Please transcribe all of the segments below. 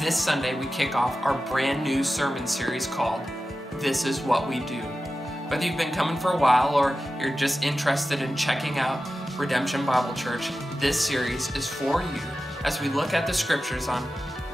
This Sunday, we kick off our brand new sermon series called This Is What We Do. Whether you've been coming for a while or you're just interested in checking out Redemption Bible Church, this series is for you as we look at the scriptures on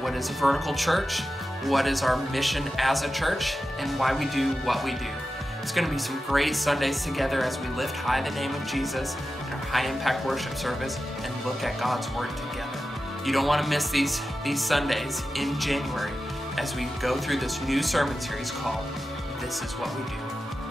what is a vertical church, what is our mission as a church, and why we do what we do. It's going to be some great Sundays together as we lift high the name of Jesus in our high impact worship service and look at God's Word together. You don't want to miss these, these Sundays in January as we go through this new sermon series called This Is What We Do.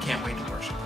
Can't wait to worship.